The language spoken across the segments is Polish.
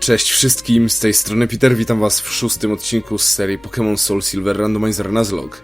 Cześć wszystkim, z tej strony Peter, witam was w szóstym odcinku z serii Pokémon Soul Silver Randomizer Nuzlocke.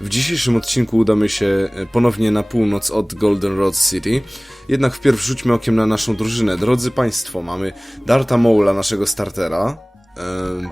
W dzisiejszym odcinku udamy się e, ponownie na północ od Golden Road City, jednak wpierw rzućmy okiem na naszą drużynę. Drodzy Państwo, mamy Darta Moula, naszego startera, em,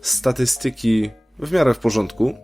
statystyki w miarę w porządku,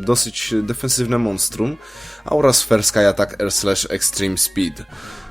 dosyć defensywne monstrum, oraz First Sky Attack Air Slash Extreme Speed.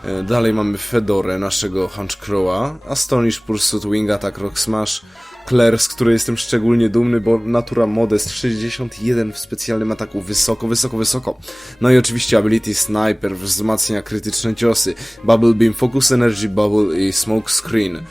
E, Dalej mamy Fedorę, naszego Hunchcrowa, Astonish Pursuit Wing Attack Rock Smash, Claire, z której jestem szczególnie dumny, bo Natura Modest 61 w specjalnym ataku, wysoko, wysoko, wysoko. No i oczywiście Ability Sniper, wzmacnia krytyczne ciosy, Bubble Beam, Focus Energy Bubble i Smoke Screen.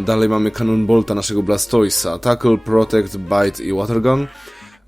Dalej mamy Cannonbolta, naszego Blastoisa, Tackle, Protect, Bite i Watergun.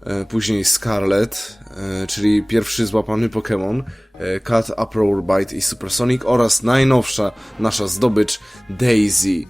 E, Później Scarlet, e, czyli pierwszy złapany Pokémon, e, Cut, Uproar, Bite i Supersonic oraz najnowsza nasza zdobycz Daisy.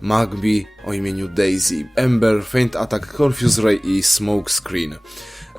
Magby o imieniu Daisy, Ember, Faint Attack, Confuse Ray i Smoke Screen.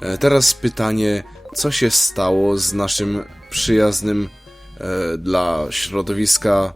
E, Teraz pytanie, co się stało z naszym przyjaznym e, dla środowiska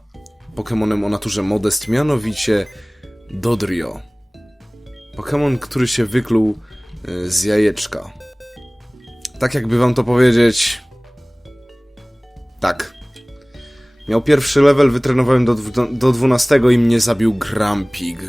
Pokémonem o naturze Modest, mianowicie Dodrio. Pokémon, który się wykluł z jajeczka. Tak jakby wam to powiedzieć... Tak. Miał pierwszy level, wytrenowałem do, do 12 i mnie zabił Grampig.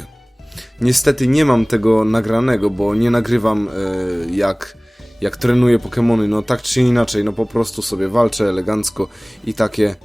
Niestety nie mam tego nagranego, bo nie nagrywam y, jak, jak trenuję Pokémony. No tak czy inaczej, no po prostu sobie walczę elegancko i takie...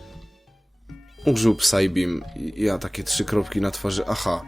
Użył Psybeam ja takie trzy kropki na twarzy, aha.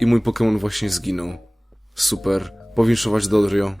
I mój Pokémon właśnie zginął. Super. Powinszować Dodrio.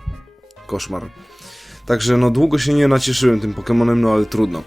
Koszmar. Także no długo się nie nacieszyłem tym Pokémonem, no ale trudno.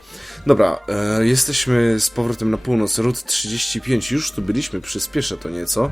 Dobra, e, jesteśmy z powrotem na północ, Route 35, już tu byliśmy, przyspieszę to nieco.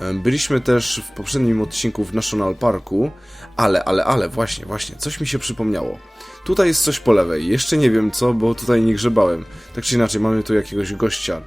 E, byliśmy też w poprzednim odcinku w National Parku, ale, ale, ale, właśnie, właśnie, coś mi się przypomniało. Tutaj jest coś po lewej, jeszcze nie wiem co, bo tutaj nie grzebałem. Tak czy inaczej, mamy tu jakiegoś gościa.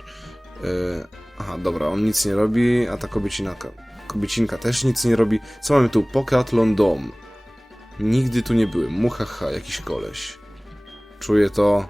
E, aha, dobra, on nic nie robi, a ta kobiecinaka, kobiecinka też nic nie robi. Co mamy tu? Pokatlon Dom. Nigdy tu nie byłem. Muhaha, jakiś koleś. Czuję to.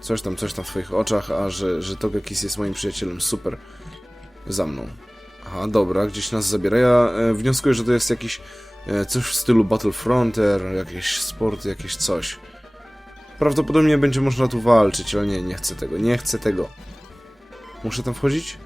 Coś tam, coś tam w twoich oczach, a że, że Togekis jest moim przyjacielem. Super. Za mną. Aha, dobra, gdzieś nas zabiera. Ja e, wnioskuję, że to jest jakiś e, coś w stylu Battlefronter, jakieś sporty, jakieś coś. Prawdopodobnie będzie można tu walczyć, ale nie, nie chcę tego, nie chcę tego. Muszę tam wchodzić?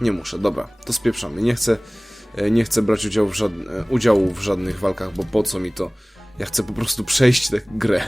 Nie muszę, dobra, to spieprzamy. Nie chcę, e, nie chcę brać udziału w, e, udziału w żadnych walkach, bo po co mi to? Ja chcę po prostu przejść tę grę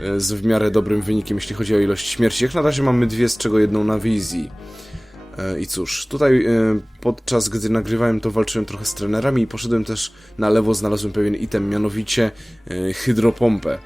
e, z w miarę dobrym wynikiem, jeśli chodzi o ilość śmierci. Jak na razie mamy dwie, z czego jedną na wizji. I cóż, tutaj podczas gdy nagrywałem to walczyłem trochę z trenerami i poszedłem też na lewo, znalazłem pewien item, mianowicie hydropompę.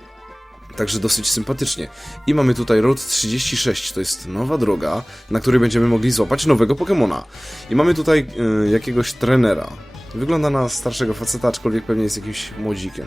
Także dosyć sympatycznie. I mamy tutaj Road 36, to jest nowa droga, na której będziemy mogli złapać nowego Pokemona. I mamy tutaj e, jakiegoś trenera. Wygląda na starszego faceta, aczkolwiek pewnie jest jakimś młodzikiem.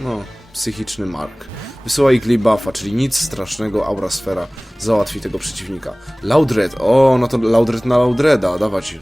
No, psychiczny Mark. Wysyła Igly Buffa, czyli nic strasznego, Aura Sfera załatwi tego przeciwnika. Laudred, o, no to Laudred na Laudreda, dawać.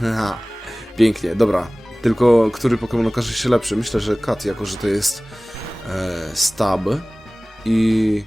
Haha, pięknie, dobra. Tylko który Pokémon okaże się lepszy? Myślę, że Kat, jako że to jest e, Stab i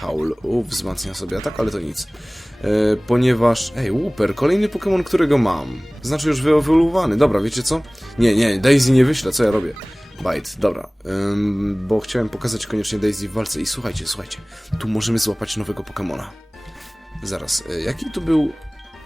Howl. U, wzmacnia sobie atak, ale to nic. E, ponieważ... Ej, Wooper, kolejny Pokémon, którego mam. Znaczy już wyewoluowany. Dobra, wiecie co? Nie, nie, Daisy nie wyślę, co ja robię? Bite, dobra. Ym, bo chciałem pokazać koniecznie Daisy w walce i słuchajcie, słuchajcie. Tu możemy złapać nowego Pokémona. Zaraz, e, jaki tu był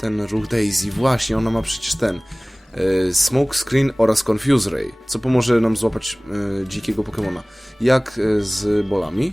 ten ruch Daisy? Właśnie, ona ma przecież ten... e, Smoke Screen oraz Confuse Ray, co pomoże nam złapać e, dzikiego Pokémona. Jak e, z bolami?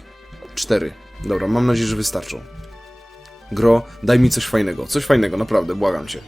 Cztery. Dobra, mam nadzieję, że wystarczą. Gro, daj mi coś fajnego. Coś fajnego, naprawdę, błagam cię.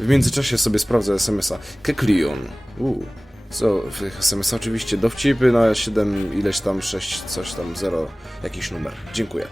W międzyczasie sobie sprawdzę SMS-a. Keklion. Uuu. Co, SMS-a oczywiście dowcipy na 7, ileś tam, 6, coś tam, 0, jakiś numer. Dziękuję.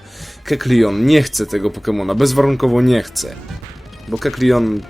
Keklion, nie chcę tego Pokemona, bezwarunkowo nie chcę. Bo Keklion,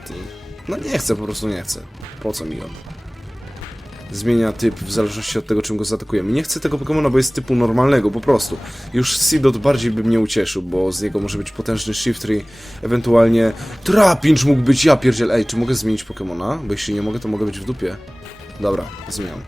no nie chcę, po prostu nie chcę. Po co mi on? Zmienia typ w zależności od tego, czym go zaatakujemy. Nie chcę tego Pokemona, bo jest typu normalnego, po prostu. Już Seedot bardziej by mnie ucieszył, bo z niego może być potężny Shiftry, ewentualnie Trapinch mógł być, ja pierdziel. Ej, czy mogę zmienić Pokemona? Bo jeśli nie mogę, to mogę być w dupie. Dobra, zmieniam.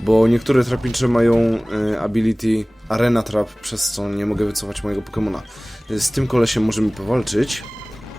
Bo niektóre trapincze mają e, ability Arena Trap, przez co nie mogę wycofać mojego Pokemona. Z tym kolesiem możemy powalczyć.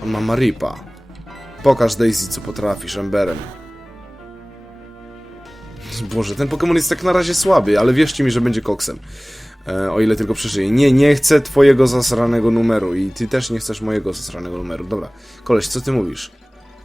On ma Maripa. Pokaż Daisy, co potrafisz, Emberem. Boże, ten Pokémon jest tak na razie słaby, ale wierzcie mi, że będzie koksem. E, o ile tylko przeżyje. Nie, nie chcę twojego zasranego numeru i ty też nie chcesz mojego zasranego numeru. Dobra, koleś, co ty mówisz?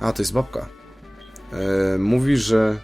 A, to jest babka. E, mówi, że...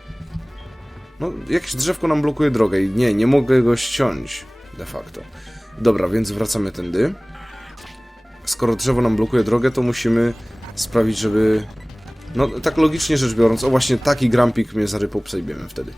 No, jakieś drzewko nam blokuje drogę i nie, nie mogę go ściąć. De facto. Dobra, więc wracamy tędy. Skoro drzewo nam blokuje drogę, to musimy sprawić, żeby... No, tak logicznie rzecz biorąc, o właśnie taki grampik mnie zarypał psejbiemem wtedy.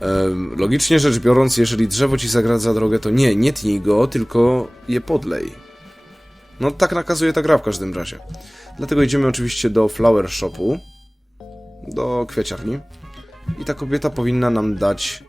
Em, logicznie rzecz biorąc, jeżeli drzewo ci zagradza drogę, to nie, nie tnij go, tylko je podlej. No tak nakazuje ta gra w każdym razie. Dlatego idziemy oczywiście do Flower Shopu, do kwiaciarni. I ta kobieta powinna nam dać...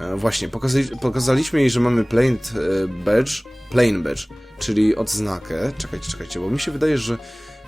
E, właśnie, pokazali, pokazaliśmy jej, że mamy plain e, badge, plain badge, czyli odznakę. Czekajcie, czekajcie, bo mi się wydaje, że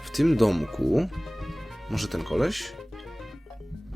w tym domku... Może ten koleś?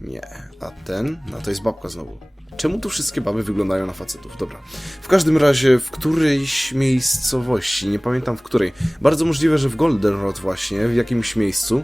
Nie, a ten? No to jest babka znowu. Czemu tu wszystkie baby wyglądają na facetów? Dobra. W każdym razie, w którejś miejscowości, nie pamiętam w której, bardzo możliwe, że w Goldenrod właśnie, w jakimś miejscu,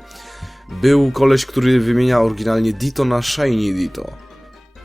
był koleś, który wymienia oryginalnie Ditto na Shiny Ditto.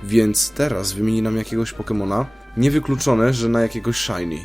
Więc teraz wymieni nam jakiegoś Pokemona, niewykluczone, że na jakiegoś Shiny.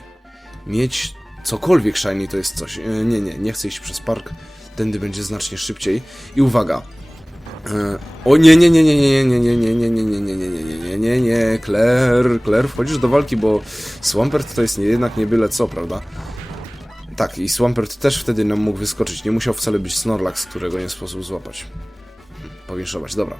Mieć cokolwiek Shiny to jest coś. E, Nie, nie, nie chcę iść przez park, tędy będzie znacznie szybciej. I uwaga, E, O nie, nie, nie, nie, nie, nie, nie, nie, nie, nie, nie, nie, nie, nie, nie, nie, nie, nie, Claire, Claire, wchodzisz do walki, bo Swampert to jest jednak nie byle co, prawda? Tak, i Swampert też wtedy nam mógł wyskoczyć, nie musiał wcale być Snorlax, którego nie sposób złapać. Powiększować, dobra.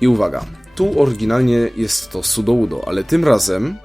I uwaga, tu oryginalnie jest to Sudoudo, ale tym razem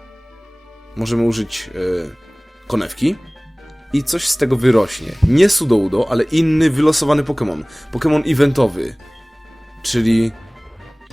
możemy użyć e, konewki i coś z tego wyrośnie. Nie Sudoudo, ale inny wylosowany Pokémon. Pokémon eventowy. Czyli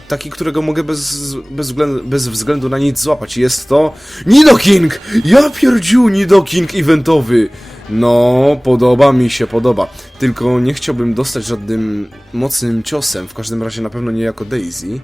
taki, którego mogę bez, bez, względu, bez względu na nic złapać. Jest to Nidoking! Ja pierdziu Nidoking eventowy! No, podoba mi się, podoba. Tylko nie chciałbym dostać żadnym mocnym ciosem, w każdym razie na pewno nie jako Daisy.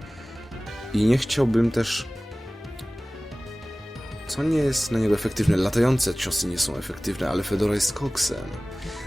I nie chciałbym też... Co nie jest na niego efektywne? Latające ciosy nie są efektywne, ale Fedora jest koksem.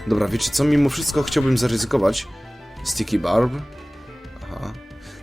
Dobra, wiecie co? Mimo wszystko chciałbym zaryzykować. Sticky Barb. Aha.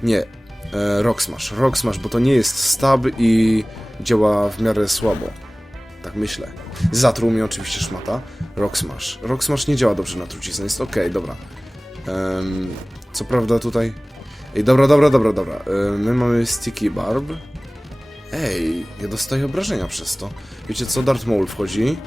Nie. E, Rock Smash. Rock Smash, bo to nie jest stab i działa w miarę słabo. Tak myślę. Zatruł mnie oczywiście szmata. Rock Smash. Rock Smash nie działa dobrze na truciznę. Jest okej, dobra. Em, co prawda tutaj... Ej, dobra, dobra, dobra, dobra. E, my mamy Sticky Barb. Ej, ja dostaję obrażenia przez to. Wiecie co? Darth Maul wchodzi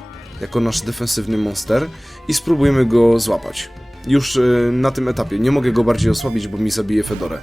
jako nasz defensywny monster i spróbujemy go złapać. Już y, na tym etapie. Nie mogę go bardziej osłabić, bo mi zabije Fedorę.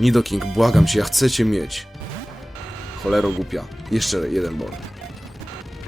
Nidoking, błagam cię, ja chcę cię mieć. Cholero głupia. Jeszcze jeden bol.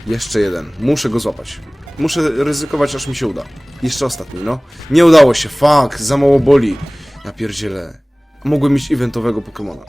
Jeszcze jeden. Muszę go złapać. Muszę ryzykować, aż mi się uda. Jeszcze ostatni, no. Nie udało się, fuck, za mało boli. Ja pierdzielę. Mogłem mieć eventowego Pokemona.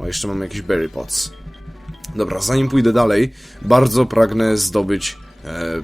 O, jeszcze mam jakieś Berry Pots. Dobra, zanim pójdę dalej, bardzo pragnę zdobyć e,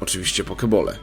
oczywiście Pokebole.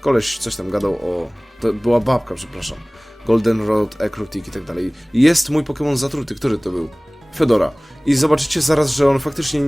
Koleś coś tam gadał o... To była babka, przepraszam. Golden Road, Ekrotik i tak dalej. Jest mój Pokémon zatruty. Który to był? Fedora. I zobaczycie zaraz, że on faktycznie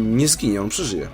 nie zginie, on przeżyje.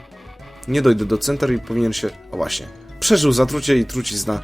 Nie dojdę do center i powinien się... O właśnie. Przeżył zatrucie i trucizna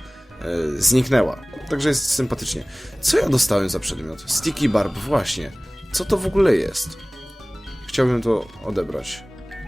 e, zniknęła. Także jest sympatycznie. Co ja dostałem za przedmiot? Sticky Barb, właśnie. Co to w ogóle jest? Chciałbym to odebrać.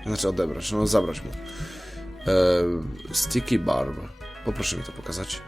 Znaczy odebrać, no zabrać mu. E, sticky Barb. Poproszę mi to pokazać.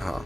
Aha.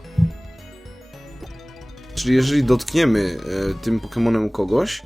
Czyli jeżeli dotkniemy e, tym Pokemonem kogoś,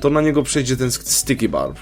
to na niego przejdzie ten Sticky Barb.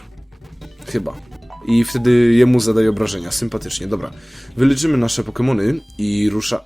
Chyba. I wtedy jemu zadaje obrażenia. Sympatycznie. Dobra. Wyleczymy nasze Pokemony i rusza...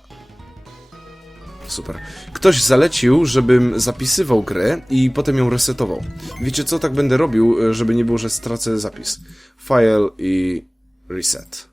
Super. Ktoś zalecił, żebym zapisywał grę i potem ją resetował. Wiecie co? Tak będę robił, e, żeby nie było, że stracę zapis. File i reset.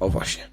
O właśnie.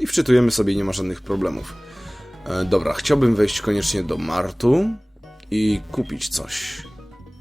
I wczytujemy sobie, nie ma żadnych problemów. E, dobra, chciałbym wejść koniecznie do Martu i kupić coś.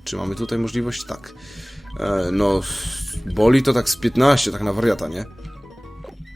Czy mamy tutaj możliwość? Tak. E, no, boli to tak z 15, tak na wariata, nie?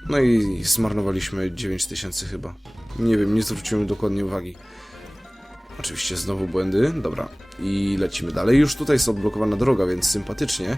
No i zmarnowaliśmy 9000 chyba. Nie wiem, nie zwróciłem dokładnie uwagi. Oczywiście znowu błędy. Dobra. I lecimy dalej. Już tutaj jest odblokowana droga, więc sympatycznie.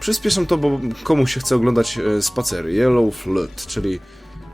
Przyspieszam to, bo komuś się chce oglądać e, spacery. Yellow Flood, czyli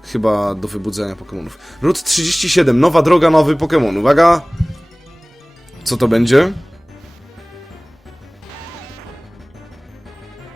chyba do wybudzenia Pokemonów. Route 37, nowa droga, nowy Pokemon. Uwaga! Co to będzie?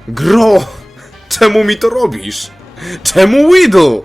Gro! Czemu mi to robisz? Czemu Weedle?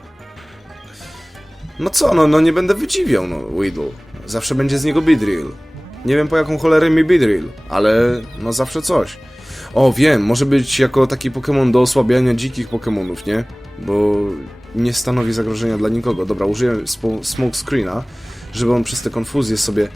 No co, no, no nie będę wydziwiał, no, Weedle. Zawsze będzie z niego Beedrill. Nie wiem po jaką cholerę mi Beedrill, ale no zawsze coś. O, wiem, może być jako taki Pokémon do osłabiania dzikich Pokémonów, nie? Bo nie stanowi zagrożenia dla nikogo. Dobra, użyję smoke screena, żeby on przez te konfuzje sobie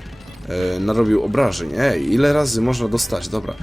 e, narobił obrażeń. Ej, ile razy można dostać? Dobra.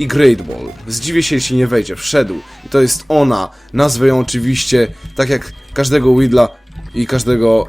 I Great Ball. Zdziwię się, jeśli nie wejdzie. Wszedł. I to jest ona. Nazwę ją oczywiście tak jak każdego Widla i każdego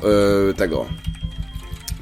e, tego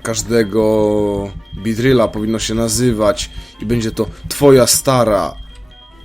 każdego Bidryla powinno się nazywać i będzie to twoja stara.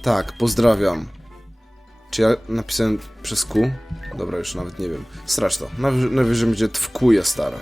Tak, pozdrawiam. Czy ja napisałem przez Q? Dobra, już nawet nie wiem. Stracz to. Najwyżej będzie Twkuja stara.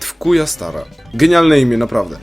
Twkuja stara. Genialne imię, naprawdę.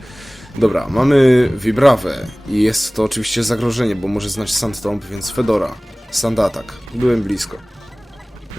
Dobra, mamy Vibrawę i jest to oczywiście zagrożenie, bo może znać Sandtomb, więc Fedora. Sand Attack. Byłem blisko.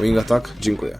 Wing Attack? Dziękuję.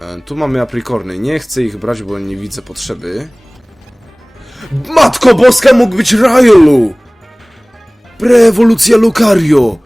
E, Tu mamy aprikorny. Nie chcę ich brać, bo nie widzę potrzeby. Matko Boska mógł być Ryolu! Preewolucja Lucario!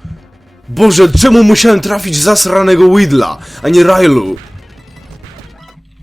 Boże, czemu musiałem trafić zasranego Widla, a nie Ryolu?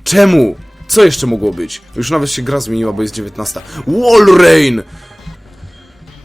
Czemu? Co jeszcze mogło być? Już nawet się gra zmieniła, bo jest 19. Walrein!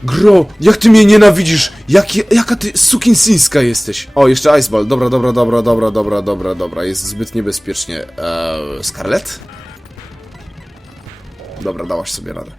Gro, jak ty mnie nienawidzisz? Jak, jaka ty sukinsyńska jesteś? O, jeszcze Iceball. Dobra, dobra, dobra, dobra, dobra, dobra, dobra. Jest zbyt niebezpiecznie. Eee, Scarlet? Dobra, dałaś sobie radę.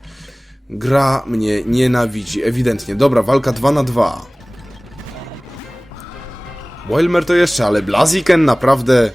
Gra mnie nienawidzi, ewidentnie. Dobra, walka 2 na 2. Wilmer to jeszcze, ale Blaziken naprawdę...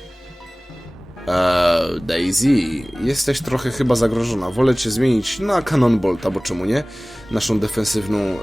Eee, Daisy, jesteś trochę chyba zagrożona. Wolę cię zmienić na Cannonbolta, bo czemu nie? Naszą defensywną e,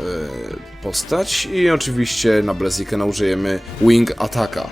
postać. I oczywiście na Blazikena użyjemy Wing Attacka.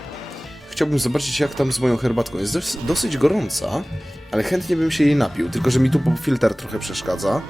Chciałbym zobaczyć, jak tam z moją herbatką. Jest dos dosyć gorąca, ale chętnie bym się jej napił. Tylko, że mi tu filtr trochę przeszkadza.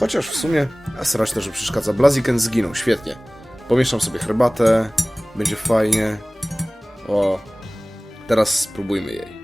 Chociaż w sumie, a srać to, że przeszkadza. Blaziken zginął, świetnie. Pomieszam sobie herbatę, będzie fajnie. O, teraz spróbujmy jej.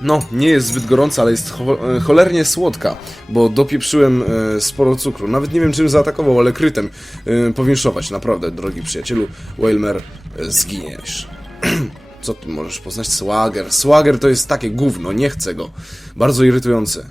No, nie jest zbyt gorąca, ale jest e, cholernie słodka, bo dopieprzyłem e, sporo cukru. Nawet nie wiem, czym zaatakował, ale krytem e, powinszować. Naprawdę, drogi przyjacielu, Whalmer, e, zginiesz. Co ty możesz poznać? Swagger. Swagger to jest takie gówno, nie chcę go. Bardzo irytujące.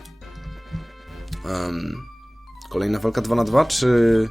Em, kolejna walka 2 na 2 czy...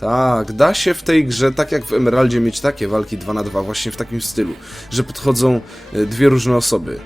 Tak, da się w tej grze, tak jak w Emeraldzie, mieć takie walki 2 na 2 właśnie w takim stylu, że podchodzą dwie różne osoby.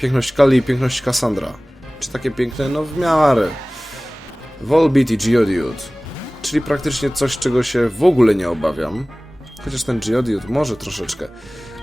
Piękność Kali i piękność Cassandra. Czy takie piękne? No w miarę. Volbeat i Geodude. Czyli praktycznie coś, czego się w ogóle nie obawiam. Chociaż ten Geodude może troszeczkę.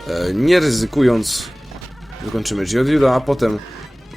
E, nie ryzykując, wykończymy Geodude'a, a potem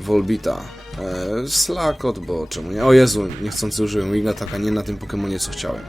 Volbeata. E, Slakot, bo czemu nie? O Jezu, niechcący użyłem Wing Attacka, nie na tym Pokemonie, co chciałem.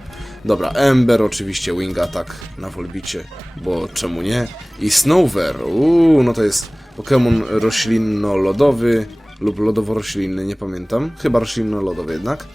Dobra, Ember oczywiście, Wing Attack na Volbicie, bo czemu nie? I Snover, uuu, no to jest Pokémon roślinno-lodowy lub lodowo-roślinny, nie pamiętam. Chyba roślinno-lodowy jednak.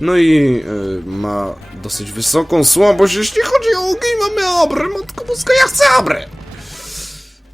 No i y, ma dosyć wysoką słabość, jeśli chodzi o ogień. Mamy abrę, matko boska, ja chcę abrę!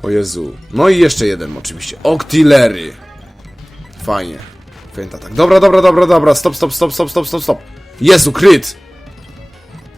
O Jezu. No i jeszcze jeden oczywiście. Octillery. Fajnie. Fajnie tak. Dobra, dobra, dobra, dobra. Stop, stop, stop, stop, stop, stop, stop. Jezu, kryt!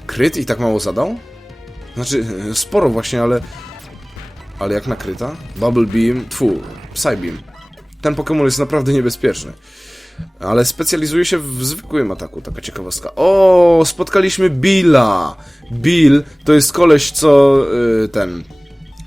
Kryt i tak mało zadał? Znaczy, y, sporo właśnie, ale... Ale jak nakryta? Bubble Beam, tfu, Psybeam. Ten Pokémon jest naprawdę niebezpieczny. Ale specjalizuje się w zwykłym ataku, taka ciekawostka. O, spotkaliśmy Billa! Bill to jest koleś, co y, ten...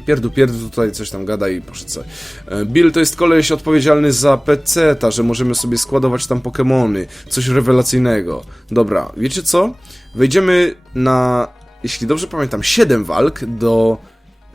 Pierdu, pierdu, tutaj coś tam gada i poszedł sobie. E, Bill to jest koleś odpowiedzialny za PC-ta, że możemy sobie składować tam Pokémony. Coś rewelacyjnego. Dobra, wiecie co? Wejdziemy na, jeśli dobrze pamiętam, 7 walk do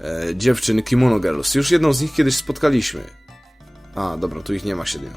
e, dziewczyn Kimono Girls. Już jedną z nich kiedyś spotkaliśmy. A, dobra, tu ich nie ma siedmiu.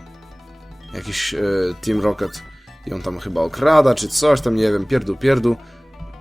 Jakiś e, Team Rocket ją tam chyba okrada, czy coś tam, nie wiem, pierdu, pierdu.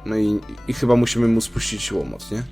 No i, i chyba musimy mu spuścić łomot, nie?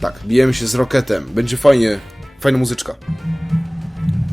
Tak, bijemy się z Rocketem. Będzie fajnie, fajna muzyczka.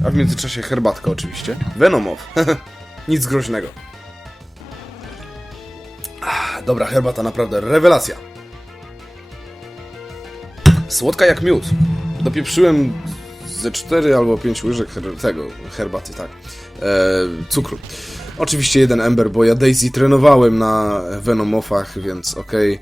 A w międzyczasie herbatka oczywiście. Venomow. Nic groźnego. Dobra, herbata naprawdę rewelacja. Słodka jak miód. Dopieprzyłem ze 4 albo 5 łyżek her tego, herbaty, tak. E, cukru. Oczywiście jeden ember, bo ja Daisy trenowałem na Venomofach, więc okej.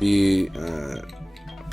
I e,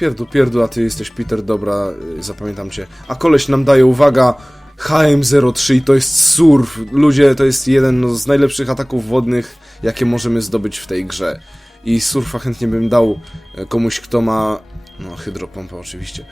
Pierdu, pierdu, a ty jesteś Peter, dobra, y, zapamiętam cię. A koleś nam daje, uwaga, HM03 i to jest surf. Ludzie, to jest jeden z najlepszych ataków wodnych, jakie możemy zdobyć w tej grze. I surfa chętnie bym dał e, komuś, kto ma... No, hydropompa oczywiście.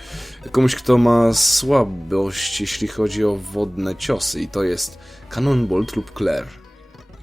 Komuś, kto ma słabość, jeśli chodzi o wodne ciosy. I to jest Cannonbolt lub Claire.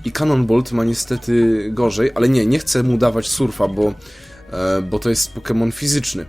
I Cannonbolt ma niestety gorzej, ale nie, nie chcę mu dawać surfa, bo, e, bo to jest Pokémon fizyczny.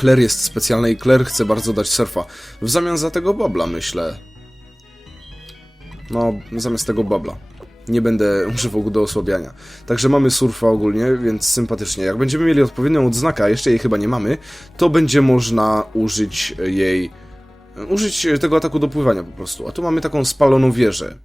Claire jest specjalna i Claire chce bardzo dać surfa. W zamian za tego Babla, myślę. No, zamiast tego Babla. Nie będę używał go do osłabiania. Także mamy surfa ogólnie, więc sympatycznie. Jak będziemy mieli odpowiednią odznakę, a jeszcze jej chyba nie mamy, to będzie można użyć jej... Użyć tego ataku do pływania po prostu. A tu mamy taką spaloną wieżę.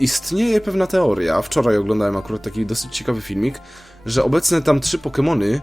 Istnieje pewna teoria, wczoraj oglądałem akurat taki dosyć ciekawy filmik, że obecne tam trzy Pokémony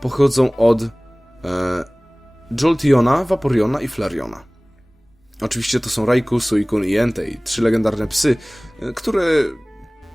pochodzą od e, Vaporeona i Flareona. Oczywiście to są Raikou, Suicune i Entei, trzy legendarne psy, e, które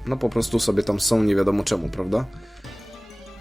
no po prostu sobie tam są nie wiadomo czemu, prawda?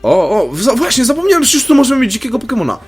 O, o, właśnie, zapomniałem, przecież tu możemy mieć dzikiego Pokemona.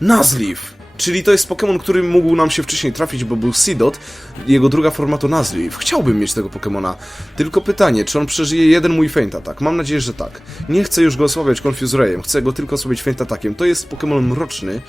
Nuzleaf. Czyli to jest Pokémon, który mógł nam się wcześniej trafić, bo był Seedot. Jego druga forma to Nuzleaf. Chciałbym mieć tego Pokémona. Tylko pytanie, czy on przeżyje jeden mój Feint Attack? Mam nadzieję, że tak. Nie chcę już go osłabiać Confuse Rayem, chcę go tylko osłabiać Feint Attackiem. To jest Pokémon mroczny,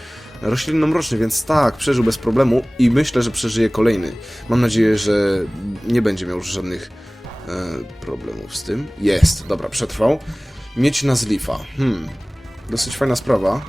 roślinno-mroczny, więc tak, przeżył bez problemu i myślę, że przeżyje kolejny. Mam nadzieję, że nie będzie miał już żadnych e, problemów z tym. Jest, dobra, przetrwał. Mieć Nuzleafa. Hmm, dosyć fajna sprawa.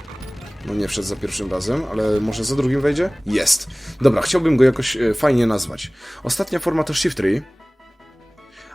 No nie wszedł za pierwszym razem, ale może za drugim wejdzie? Jest. Dobra, chciałbym go jakoś e, fajnie nazwać. Ostatnia forma to Shiftry.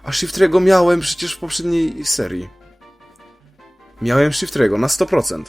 A Shiftry'ego miałem przecież w poprzedniej serii. Miałem Shiftry'ego na 100%.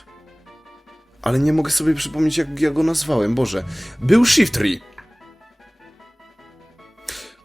Ale nie mogę sobie przypomnieć, jak ja go nazwałem. Boże. Był Shiftry.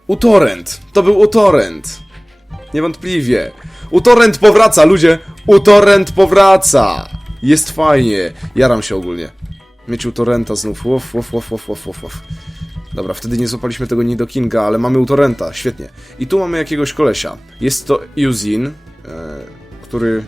Utorrent. To był Utorrent. Niewątpliwie. Utorrent powraca, ludzie! Utorrent powraca! Jest fajnie. Jaram się ogólnie. Mieć Utorrenta znów. Łof, łof, łof, łof, łof, łof. Dobra, wtedy nie złapaliśmy tego Nidokinga, ale mamy Utorrenta. Świetnie. I tu mamy jakiegoś kolesia. Jest to Yuzin, e, który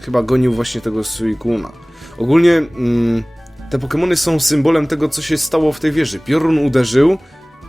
chyba gonił właśnie tego Suicuna. Ogólnie mm, te Pokémony są symbolem tego, co się stało w tej wieży. Piorun uderzył,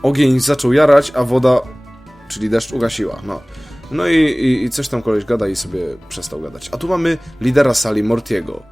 ogień zaczął jarać, a woda, czyli deszcz, ugasiła. No. No i, i, i coś tam koleś gada i sobie przestał gadać. A tu mamy lidera sali Mortiego.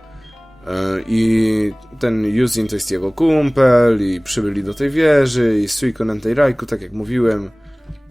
E, I ten Yuzin to jest jego kumpel i przybyli do tej wieży i Suicune tej Raikou, tak jak mówiłem.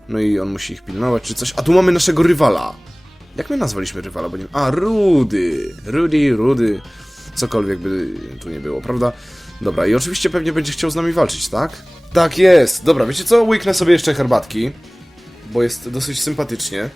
No i on musi ich pilnować czy coś. A tu mamy naszego rywala. Jak my nazwaliśmy rywala? Bo nie... A, Rudy. Rudy, Rudy. Cokolwiek by tu nie było, prawda? Dobra, i oczywiście pewnie będzie chciał z nami walczyć, tak? Tak jest. Dobra, wiecie co? Łyknę sobie jeszcze herbatki bo jest dosyć sympatycznie.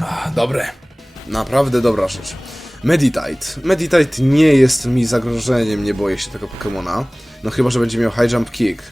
Ah, Dobre. Naprawdę dobra rzecz. Meditite. Meditite nie jest mi zagrożeniem, nie boję się tego Pokemona. No chyba, że będzie miał High Jump Kick.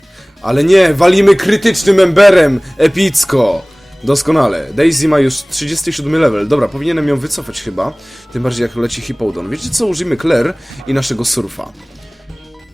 Ale nie, walimy krytycznym emberem! Epicko! Doskonale. Daisy ma już 37 level. Dobra, powinienem ją wycofać chyba. Tym bardziej jak leci Hippowdon. Wiecie co? Użyjmy Claire i naszego surfa.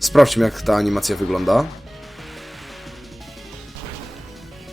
Sprawdźmy, jak ta animacja wygląda.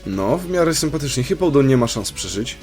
No, w miarę sympatycznie. Hippowdon nie ma szans przeżyć,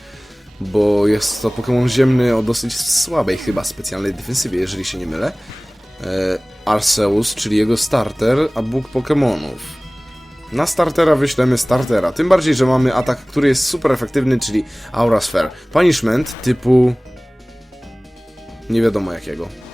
bo jest to Pokémon ziemny o dosyć słabej chyba specjalnej defensywie, jeżeli się nie mylę. E, Arceus, czyli jego starter, a Bóg Pokémonów. Na startera wyślemy startera, tym bardziej, że mamy atak, który jest super efektywny, czyli Aura Sphere. Punishment typu... nie wiadomo jakiego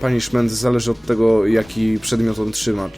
punishment zależy od tego, jaki przedmiot on trzyma,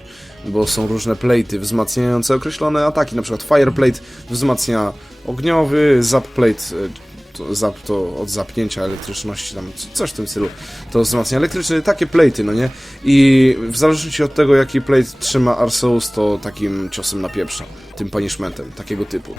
bo są różne plate'y wzmacniające określone ataki, na przykład fire plate wzmacnia ogniowy, zap plate, e, to, zap to od zapnięcia elektryczności, tam coś w tym stylu, to wzmacnia elektryczny, takie plate'y, no nie? I w zależności od tego, jaki plate trzyma Arceus, to takim ciosem napieprza, tym punishmentem, takiego typu.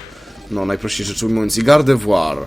No, najprościej rzecz ujmując, i Gardevoir.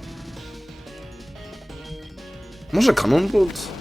Może Cannonbolt?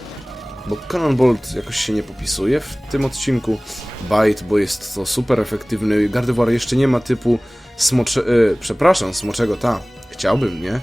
Bo Cannonbolt jakoś się nie popisuje w tym odcinku. Bite, bo jest to super efektywny. Gardevoir jeszcze nie ma typu smocze... E, przepraszam, smoczego, ta. Chciałbym, nie? E,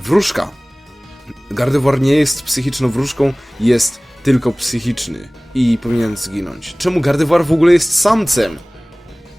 wróżka. Gardevoir nie jest psychiczną wróżką, jest tylko psychiczny i powinien zginąć. Czemu Gardevoir w ogóle jest samcem?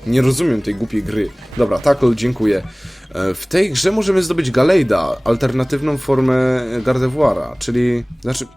Nie rozumiem tej głupiej gry. Dobra, tackle, dziękuję. E, W tej grze możemy zdobyć Galejda, alternatywną formę Gardevoira, czyli, znaczy,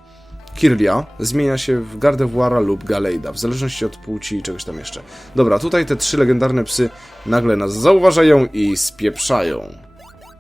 Kirlia zmienia się w Gardevoira lub Galejda, w zależności od płci i czegoś tam jeszcze. Dobra, tutaj te trzy legendarne psy nagle nas zauważają i spieprzają.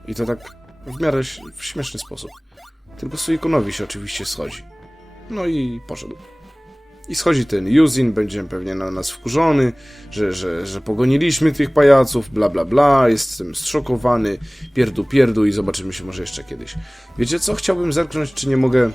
I to tak w miarę w śmieszny sposób. Tylko Suikonowi się oczywiście schodzi. No i poszedł. I schodzi ten Yuzin, będzie pewnie na nas wkurzony, że, że, że pogoniliśmy tych pajaców, bla bla bla, jestem zszokowany, pierdu pierdu i zobaczymy się może jeszcze kiedyś. Wiecie co? Chciałbym zerknąć, czy nie mogę...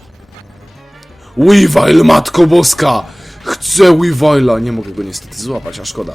Weavile, matko boska! Chcę Weavile'a! Nie mogę go niestety złapać, a szkoda.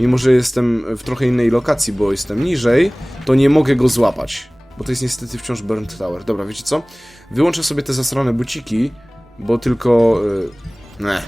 Mimo, że jestem w trochę innej lokacji, bo jestem niżej, to nie mogę go złapać. Bo to jest niestety wciąż Burnt Tower. Dobra, wiecie co? Wyłączę sobie te zasrane buciki, bo tylko... Yy, ne.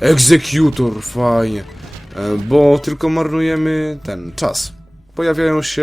Executor, fajnie. E, Bo tylko marnujemy ten czas. Pojawiają się.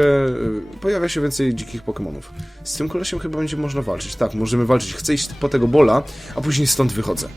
e, Pojawia się więcej dzikich Pokémonów. Z tym kolesiem chyba będzie można walczyć. Tak, możemy walczyć. Chcę iść po tego bola, a później stąd wychodzę.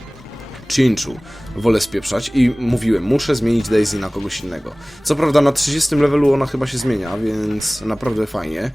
Chinchu. Wolę spieprzać i mówiłem, muszę zmienić Daisy na kogoś innego. Co prawda na 30 levelu ona chyba się zmienia, więc naprawdę fajnie.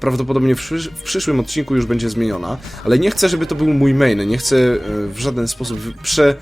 Prawdopodobnie w, przysz w przyszłym odcinku już będzie zmieniona, ale nie chcę, żeby to był mój main. Nie chcę e, w żaden sposób prze...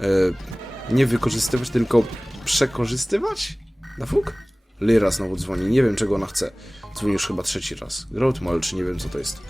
E, nie wykorzystywać, tylko przekorzystywać? Na fuk? Lyra znowu dzwoni. Nie wiem, czego ona chce. Dzwoni już chyba trzeci raz. Groatmal, czy nie wiem, co to jest.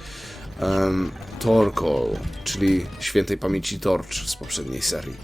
Um, Torkoal, czyli świętej pamięci Torch z poprzedniej serii.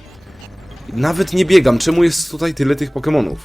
Nawet nie biegam. Czemu jest tutaj tyle tych Pokémonów?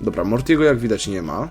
Dobra, Mortiego jak widać nie ma.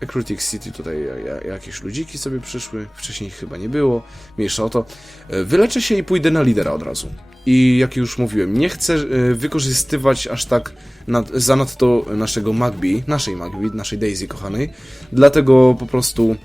Ecrutic City tutaj ja- ja- jakieś ludziki sobie przyszły, wcześniej chyba nie było, mniejsza o to. E, Wyleczę się i pójdę na lidera od razu. I jak już mówiłem, nie chcę e, wykorzystywać aż tak nad, zanadto naszego Magby, naszej Magby, naszej Daisy kochanej, dlatego po prostu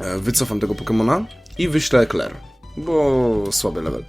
e, wycofam tego Pokemona i wyślę Eclair, bo słaby level.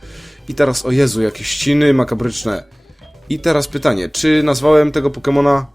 I teraz, o Jezu, jakieś ściny makabryczne. I teraz pytanie, czy nazwałem tego Pokemona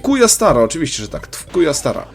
Twkuja stara, oczywiście, że tak. Twkuja stara.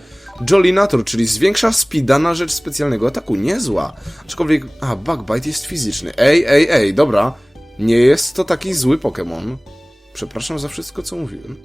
Jolinator, czyli zwiększa speeda na rzecz specjalnego ataku. Niezła. Aczkolwiek. A, Bugbite jest fizyczny. Ej, ej, ej, dobra. Nie jest to taki zły Pokémon. Przepraszam za wszystko, co mówiłem.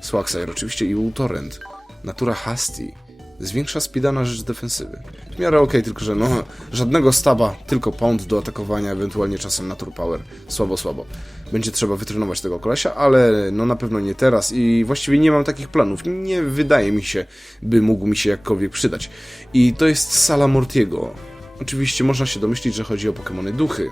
Swaxire oczywiście i Torrent. Natura Hasty. Zwiększa speeda na rzecz defensywy. W miarę okej, tylko że no, żadnego staba, tylko pound do atakowania, ewentualnie czasem Natur Power. Słabo, słabo. Będzie trzeba wytrenować tego kolesia, ale no na pewno nie teraz i właściwie nie mam takich planów. Nie wydaje mi się, by mógł mi się jakkolwiek przydać. I to jest sala Mortiego. Oczywiście można się domyślić, że chodzi o Pokémony duchy.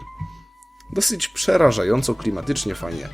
Dosyć przerażająco, klimatycznie fajnie.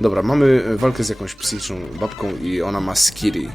Dobra, mamy walkę z jakąś psychiczną babką i ona ma skiri.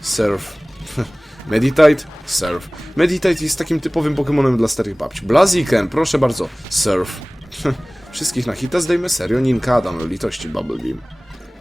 Surf. Meditate? Surf. Meditate jest takim typowym Pokemonem dla starych babci. Blaziken, proszę bardzo. Surf. Wszystkich na hita zdejmę? Serio? Ninkada, no litości Bubble Beam.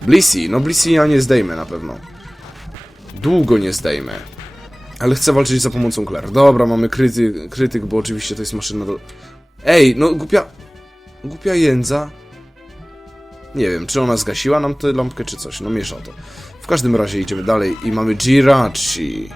Blissey, no Blissey ja nie zdejmę na pewno. Długo nie zdejmę. Ale chcę walczyć za pomocą Claire. Dobra, mamy kryty, krytyk, bo oczywiście to jest maszyna do... Ej, no głupia... Głupia jędza. Nie wiem, czy ona zgasiła nam tę lampkę, czy coś. No miesza to. W każdym razie idziemy dalej i mamy Jirachi.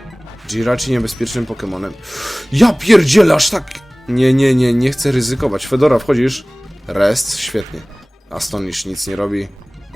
Jirachi niebezpiecznym Pokemonem. Ja pierdzielę, aż tak... Nie, nie, nie, nie chcę ryzykować. Fedora, wchodzisz? Rest, świetnie. Astonish nic nie robi.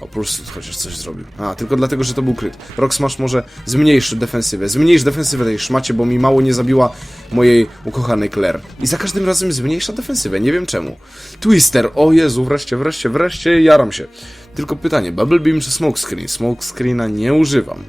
Oprócz chociaż coś zrobił. A, tylko dlatego, że to był kryt. Rock Smash może zmniejszy defensywę. Zmniejsz defensywę tej szmacie, bo mi mało nie zabiła mojej ukochanej Claire. I za każdym razem zmniejsza defensywę, nie wiem czemu. Twister, o Jezu, wreszcie, wreszcie, wreszcie, jaram się. Tylko pytanie, Bubble Beam czy Smokescreen? Smokescreena nie używam.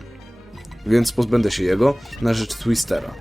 Więc pozbędę się jego na rzecz Twistera.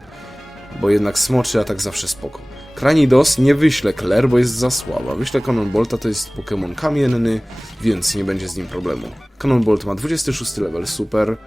Bo jednak smoczy atak zawsze spoko. Kranidos nie wyślę Claire, bo jest za słaba. Wyślę Cannonbolta, to jest Pokémon kamienny, więc nie będzie z nim problemu. Cannonbolt ma 26 level, super.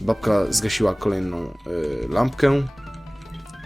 Babka zgasiła kolejną y, lampkę.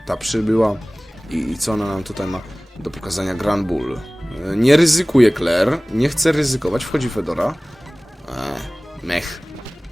Ta przybyła. I, I co ona nam tutaj ma do pokazania? Grand Bull. Y, nie ryzykuje Claire, nie chce ryzykować. Wchodzi Fedora. Eee, mech.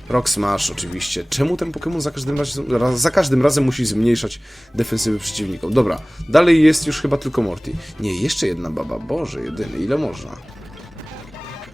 Rock Smash oczywiście. Czemu ten Pokémon za każdym, razem, raz, za każdym razem musi zmniejszać defensywy przeciwników? Dobra, dalej jest już chyba tylko Morty. Nie, jeszcze jedna baba. Boże, jedyny. Ile można?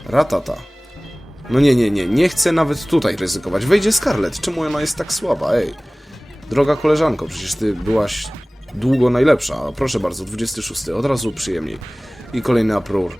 Ratata. No nie, nie, nie. Nie chcę nawet tutaj ryzykować. Wejdzie Scarlet. Czemu ona jest tak słaba? Ej. Droga koleżanko, przecież ty byłaś długo najlepsza. Proszę bardzo, 26. Od razu przyjemniej. I kolejny uproar.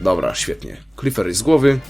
Dobra, świetnie. Cliffery z głowy.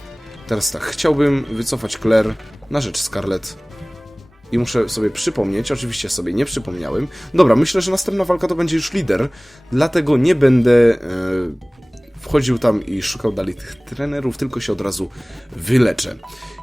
Teraz tak, chciałbym wycofać Claire na rzecz Scarlet. I muszę sobie przypomnieć, oczywiście sobie nie przypomniałem. Dobra, myślę, że następna walka to będzie już lider, dlatego nie będę e, wchodził tam i szukał dalej tych trenerów, tylko się od razu wyleczę.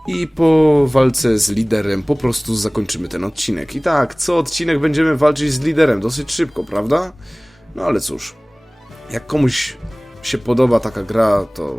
I po walce z liderem po prostu zakończymy ten odcinek. I tak, co odcinek będziemy walczyć z liderem, dosyć szybko, prawda? No ale cóż, jak komuś się podoba taka gra, to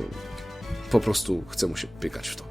po prostu chce mu się pykać w to.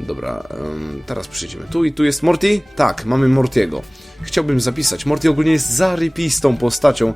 Dobra, teraz przyjdziemy tu i tu jest Morty? Tak, mamy Mortiego. Chciałbym zapisać. Morty ogólnie jest zarypistą postacią,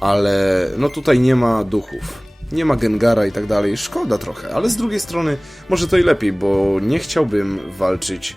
ale no tutaj nie ma duchów. Nie ma Gengara i tak dalej. Szkoda trochę, ale z drugiej strony może to i lepiej, bo nie chciałbym walczyć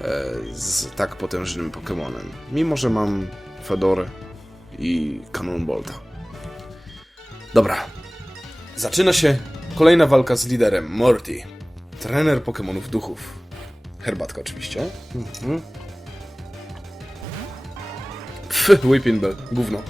e, z tak potężnym Pokémonem. Mimo, że mam Fedorę i Cannonbolta. Dobra, Zaczyna się kolejna walka z liderem, Morty. Trener Pokemonów duchów. Herbatka oczywiście. Mhm. Pff, Whipping Bell, gówno.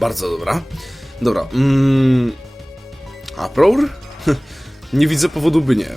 Bardzo dobra. Dobra. Mm, Uproar? nie widzę powodu, by nie.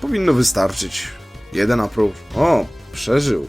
Powinno wystarczyć. Jeden Uproar. O, przeżył.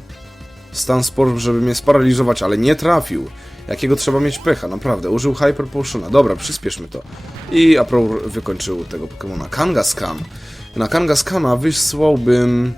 Stan sport, żeby mnie sparaliżować, ale nie trafił. Jakiego trzeba mieć pecha, naprawdę. Użył Hyper Potiona. Dobra, przyspieszmy to. I Aprour wykończył tego Pokemona. Kangaskhan. Na Kangaskana wysłałbym...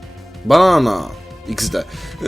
Banana XD.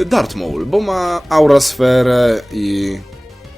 Dart Maul, bo ma Aura Sferę i...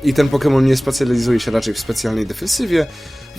I ten Pokémon nie specjalizuje się raczej w specjalnej defensywie,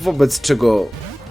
wobec czego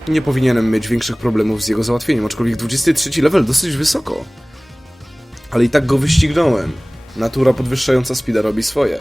nie powinienem mieć większych problemów z jego załatwieniem, aczkolwiek 23 level dosyć wysoko. Ale i tak go wyścignąłem. Natura podwyższająca speeda robi swoje.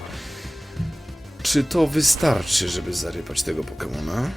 Czy to wystarczy, żeby zarypać tego Pokemona?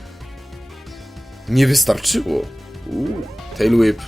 Nie wystarczyło. Uuu, Tail Whip.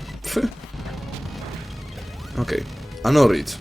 Okej. Okay. Anorid.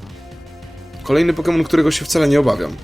Kolejny Pokémon, którego się wcale nie obawiam.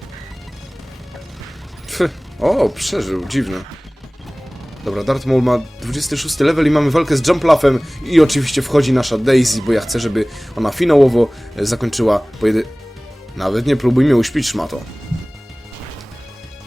Pfy. O, przeżył. Dziwne. Dobra, Darth Maul ma 26 level i mamy walkę z Jumplafem i oczywiście wchodzi nasza Daisy, bo ja chcę, żeby ona finałowo e, zakończyła pojedynek. Nawet nie próbuj mnie uśpić, szmato.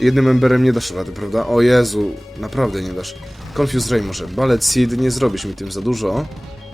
Jednym emberem nie dasz rady, prawda? O Jezu, naprawdę nie dasz. Confuse Ray może. Ballet Seed, nie zrobisz mi tym za dużo.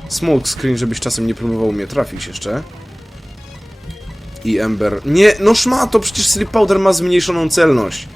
Smoke Screen, żebyś czasem nie próbował mnie trafić jeszcze. I Ember. Nie, no szmato, przecież Sleep Powder ma zmniejszoną celność.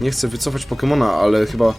Nie chcę wycofać Pokemona, ale chyba,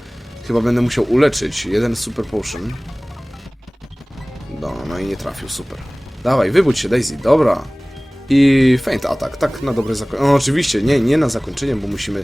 chyba będę musiał uleczyć. Jeden Super Potion. No, no i nie trafił, super. Dawaj, wybudź się, Daisy, dobra. I feint atak, tak na dobre zakończenie. No oczywiście, nie, nie na zakończenie, bo musimy...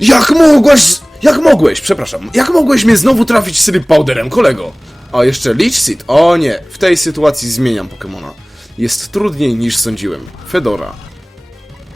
Jak mogłeś... Jak mogłeś, przepraszam, jak mogłeś mnie znowu trafić Sleep Powderem, kolego? A jeszcze Leech Seed? O nie, w tej sytuacji zmieniam Pokemona. Jest trudniej niż sądziłem. Fedora.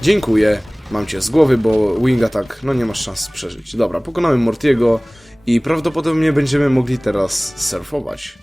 Dziękuję. Mam cię z głowy, bo Wing Attack, no nie masz szans przeżyć. Dobra, pokonałem Mortiego i prawdopodobnie będziemy mogli teraz surfować.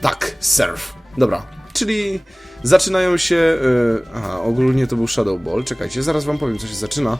Tak, surf. Dobra, czyli zaczynają się... Yy, aha, ogólnie to był Shadow Ball. Czekajcie, zaraz wam powiem, co się zaczyna.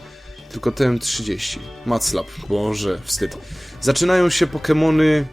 Tylko TM30. Matslap. Boże, wstyd. Zaczynają się Pokémony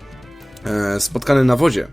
e, spotkane na wodzie.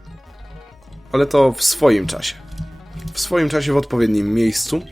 Ale to w swoim czasie. W swoim czasie, w odpowiednim miejscu.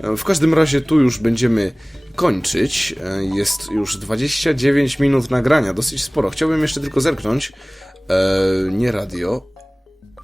E, w każdym razie tu już będziemy kończyć. E, jest już 29 minut nagrania, dosyć sporo. Chciałbym jeszcze tylko zerknąć. E, nie radio,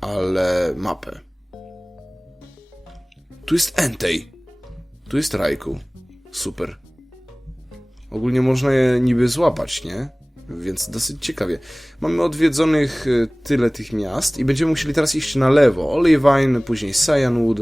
ale mapę. Tu jest Entei. Tu jest Raikou. Super. Ogólnie można je niby złapać, nie? Więc dosyć ciekawie. Mamy odwiedzonych y, tyle tych miast i będziemy musieli teraz iść na lewo. Olivine, później Cyanwood,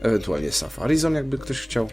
ewentualnie Safarizon, jakby ktoś chciał.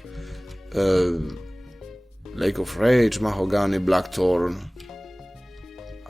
Lake of Rage, Mahogany, Blackthorn.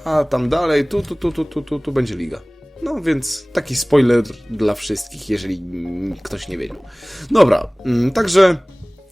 A tam dalej, tu, tu, tu, tu, tu, tu, tu będzie liga. No więc taki spoiler dla wszystkich, jeżeli ktoś nie wiedział. Dobra, mm, także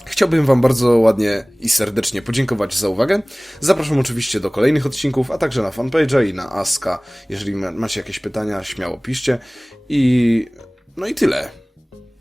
Chciałbym Wam bardzo ładnie i serdecznie podziękować za uwagę. Zapraszam oczywiście do kolejnych odcinków, a także na fanpage'a i na Aska. Jeżeli ma- macie jakieś pytania, śmiało piszcie. I no i tyle.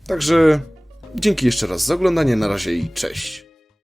Także dzięki jeszcze raz za oglądanie, na razie i cześć.